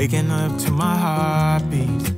waking up to my heartbeat,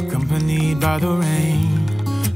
accompanied by the rain.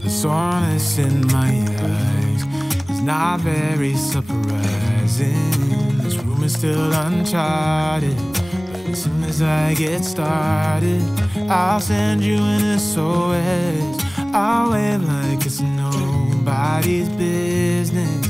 The soreness in my eyes is not very surprising. This room is still uncharted. But as soon as I get started, I'll send you an SOS. I'll wave like it's nobody's business.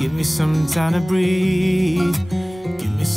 Give me some time to breathe.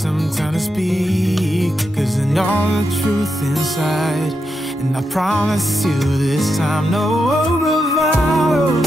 Some time to speak. Cause I know the truth inside. And I promise you this time, no bravado.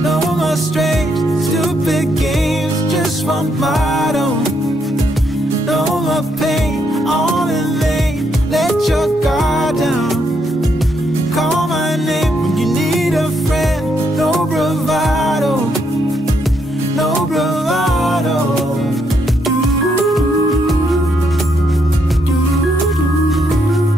No more strange, stupid games, just one motto.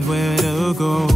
Make where to go.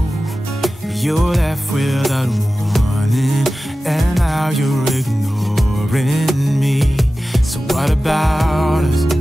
You're left without warning, and now you're ignoring me. So what about us?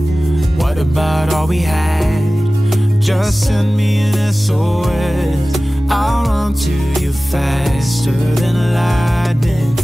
What about all we had? Just send me an SOS. I'll run to you faster than lightning.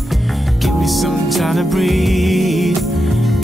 Give me some time to breathe.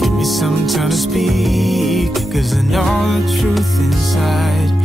Give me some time to speak. Cause I know the truth inside.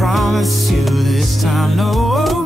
Promise you this time, no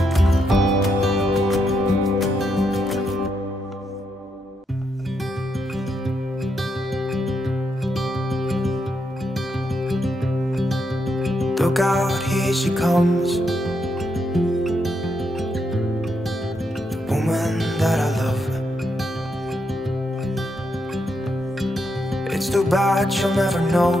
know.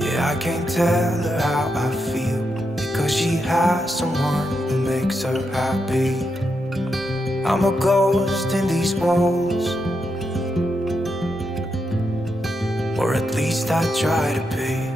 Yeah, I can't tell her how I feel because she has someone who makes her happy. I'm a ghost in these walls, or at least I try to be.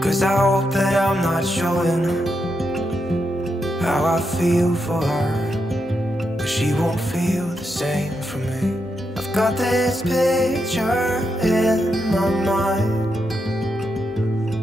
Cause I hope that I'm not showing her how I feel for her, but she won't feel the same for me. Got this picture in my mind.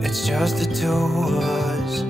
It's just the two of us,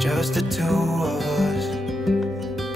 just the two of us.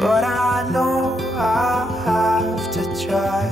But I know I have to try,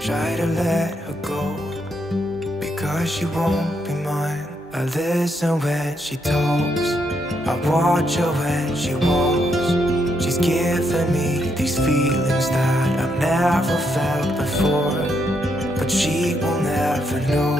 try to let her go, because she won't be mine. I listen when she talks, I watch her when she walks. She's giving me these feelings that never felt before, but she will never know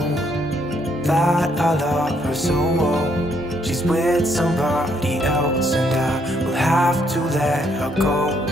that I love her so well. She's with somebody else, and I will have to let her go.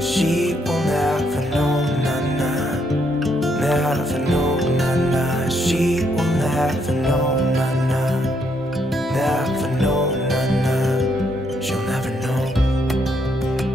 She will never know, nah. Never know, nah. She will never know, nah. Never know, nah. She'll never know.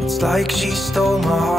It's like she stole my heart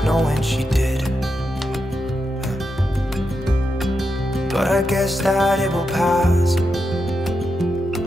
without knowing she did. But I guess that it will pass.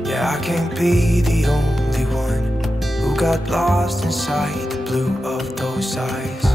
Yeah, I can't be the only one who got lost inside the blue of those eyes.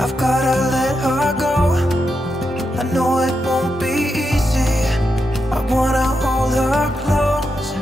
I've gotta let her go. I know it won't be easy. I wanna hold her close.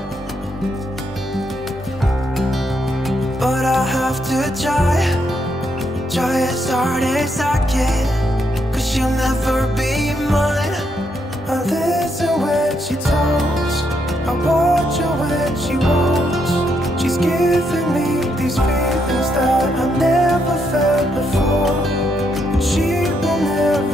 But I have to try, try as hard as I can. Cause she'll never be mine. I listen when she talks, I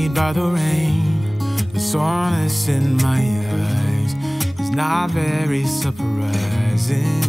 accompanied by the rain. The soreness in my eyes is not very surprising.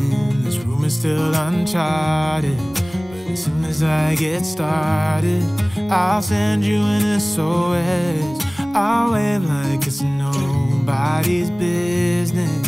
This room is still uncharted, but as soon as I get started, I'll send you an SOS. I'll wave like it's nobody's business.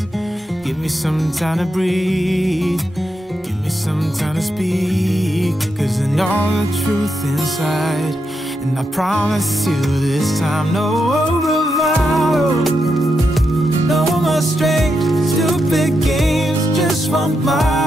Give me some time to breathe. Give me some time to speak. Cause I know the truth inside. And I promise you this time, no bravado. No more strange, stupid games, just one motto.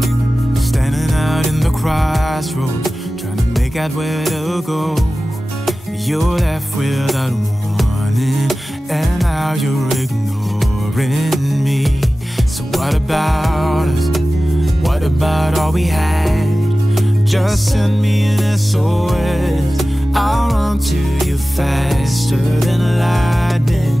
Just send me an SOS. I'll run to you faster than lightning.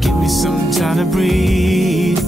Give me some time to breathe.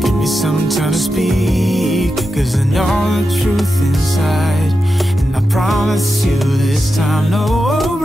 Give me some time to speak. Cause I know the truth inside. And I promise you this time, no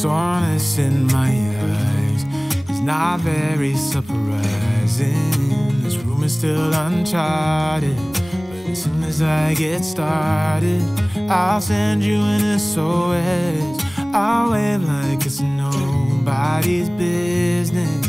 soreness in my eyes is not very surprising. This room is still uncharted. But as soon as I get started, I'll send you an SOS. I'll wave like it's nobody's business.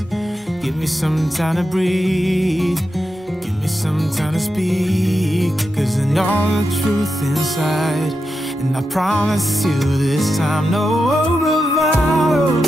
Give me some time to breathe. Give me some time to speak. Cause I know the truth inside. And I promise you this time, no bravado.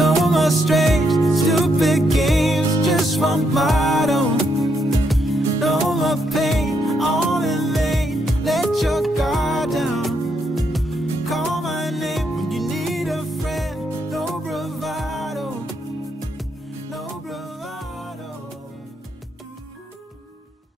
No more strange, stupid games just from my